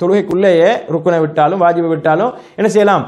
தொழுகைக்குள்ளேயே ருக்குனை விட்டாலும் வாஜிபை விட்டாலும் என்ன செய்யலாம்?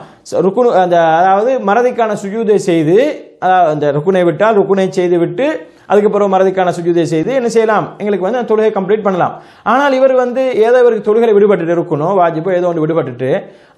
ருக்குனு அந்த அதாவது மறதிக்கான சுஜூதை செய்து அதாவது அந்த ருக்குனை விட்டால் ருக்குனை செய்து விட்டு அதுக்கப்புறம் மறதிக்கான சுஜூதை செய்து என்ன செய்யலாம்? எங்களுக்கு வந்து அந்த தொழுகை கம்ப்ளீட் பண்ணலாம். ஆனால் இவர் வந்து ஏதோ இவருக்கு தொழுகையில் விடுபட்டுட்டு இருக்கணும் வாஜிப்போ ஏதோ ஒன்று விடுபட்டுட்டு.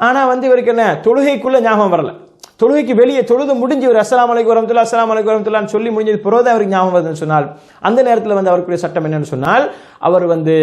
ஆனால் வந்து இவருக்கு என்ன? தொழுகைக்குள்ளே ஞாபகம் வரல. தொழுகைக்கு வெளியே தொழுது முடிஞ்சு ஒரு அஸ்லாம் அலைக்கு வரமத்துல்லா அஸ்லாம் அலைக்கு வரமத்துல்லான்னு சொல்லி முடிஞ்சது பிறகு அவருக்கு ஞாபகம் வருதுன்னு சொன்னால் அந்த நேரத்தில் வந்து அவருக்குரிய சட்டம் என்னன்னு சொன்னால் அவர் வந்து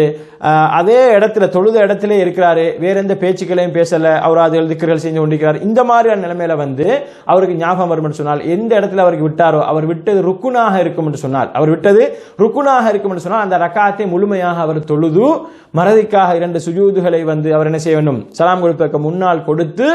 அதே இடத்துல தொழுத இடத்துல இருக்கிறாரு வேற எந்த பேச்சுக்களையும் பேசல அவர் அது எழுதுக்கிறல் செஞ்சு கொண்டிருக்கிறார் இந்த மாதிரியான நிலைமையில வந்து அவருக்கு ஞாபகம் வரும் என்று சொன்னால் எந்த இடத்துல அவருக்கு விட்டாரோ அவர் விட்டது ருக்குனாக இருக்கும் என்று சொன்னால் அவர் விட்டது ருக்குனாக இருக்கும் என்று சொன்னால் அந்த ரக்காத்தை முழுமையாக அவர் தொழுது மறதிக்காக இரண்டு சுஜூதுகளை வந்து அவர் என்ன செய்ய வேண்டும் சலாம் கொடுப்பதற்கு முன்னால் கொடுத்து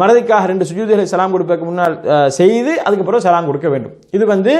மனதுக்காக ரெண்டு சுஜூதிகளை சலாம் கொடுப்பதற்கு முன்னால் செய்து அதுக்கப்புறம் சலாம் கொடுக்க வேண்டும். இது வந்து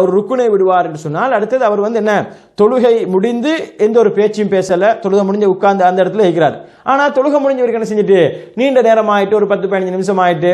ஒரு ருக்குனை விடுவார் என்று சொன்னால் அடுத்தது அவர் வந்து என்ன தொழுகை முடிந்து எந்த ஒரு பேச்சையும் பேசல தொழுகை முடிஞ்சு உட்கார்ந்து அந்த இடத்துல இருக்கிறார். ஆனால் தொழுகை முடிஞ்சவருக்கு என்ன செஞ்சுட்டு நீண்ட நேரம் ஆயிட்டு ஒரு பத்து பதினஞ்சு நிமிஷம் ஆயிட்டு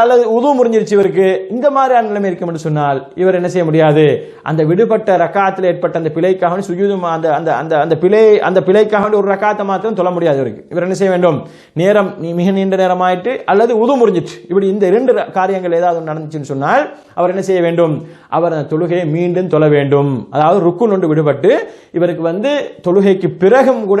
அல்லது உதவு முடிஞ்சிருச்சு இவருக்கு இந்த மாதிரியான நிலைமை இருக்கும் என்று சொன்னால் இவர் என்ன செய்ய முடியாது? அந்த விடுபட்ட ரக்காத்தில் ஏற்பட்ட அந்த பிழைக்காக சுஜூதும் அந்த அந்த அந்த அந்த பிழை அந்த பிழைக்காக ஒரு ரக்காத்தை மாத்திரம் தொழ முடியாது இவருக்கு. இவர் என்ன செய்ய வேண்டும்? நேரம் நீ நீண்ட நேரம் ஆயிட்டு அல்லது உது முடிஞ்சிட்டு இப்படி இந்த இரண்டு காரியங்கள் ஏதாவது நடந்துச்சுன்னு சொன்னால் அவர் என்ன செய்ய வேண்டும்? அவர் அந்த தொழுகையை மீண்டும் தொழ வேண்டும். அதாவது ருக்குன் ஒன்று விடுபட்டு இவருக்கு வந்து தொழுகைக்கு பிறகும் கூட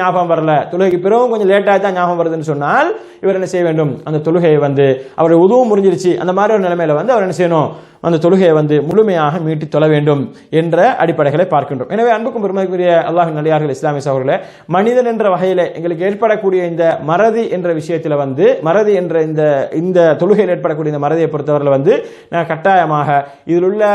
ஞாபகம் வரல. தொழுகைக்கு பிறகும் கொஞ்சம் லேட்டாக தான் ஞாபகம் வருதுன்னு சொன்னால் இவர் என்ன செய்ய வேண்டும்? அந்த தொழுகையை வந்து அவருடைய உதவும் முடிஞ்சிருச்சு. அந்த மாதிரி ஒரு நிலைமையில வந்து அவர் என்ன செய்யணும்? அந்த தொழுகையை வந்து முழுமையாக மீட்டி தொழ வேண்டும் என்ற அடிப்படைகளை பார்க்கின்றோம். எனவே அன்புக்கும் பெருமைக்குரிய அல்லாஹ் நல்லியார்கள் இஸ்லாமிய சகோதரர்களே மனிதன் என்ற வகையில் எங்களுக்கு ஏற்படக்கூடிய இந்த மறதி என்ற விஷயத்தில் வந்து மறதி என்ற இந்த இந்த தொழுகையில் ஏற்படக்கூடிய இந்த மறதியை பொறுத்தவரையில் வந்து நாங்கள் கட்டாயமாக இதில் உள்ள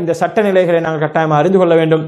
இந்த சட்ட நிலைகளை நாங்கள் கட்டாயமாக அறிந்து கொள்ள வேண்டும்.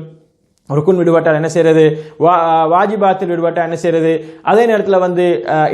ருக்குன் விடுபட்டால் என்ன செய்யறது? வா வாஜிபாத்தில் விடுபட்டால் என்ன செய்யறது? அதே நேரத்தில் வந்து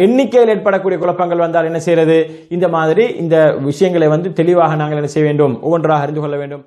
எண்ணிக்கையில் ஏற்படக்கூடிய குழப்பங்கள் வந்தால் என்ன செய்யறது? இந்த மாதிரி இந்த விஷயங்களை வந்து தெளிவாக நாங்கள் என்ன செய்ய வேண்டும்? ஒவ்வொன்றாக அறிந்து கொள்ள வேண்டும்.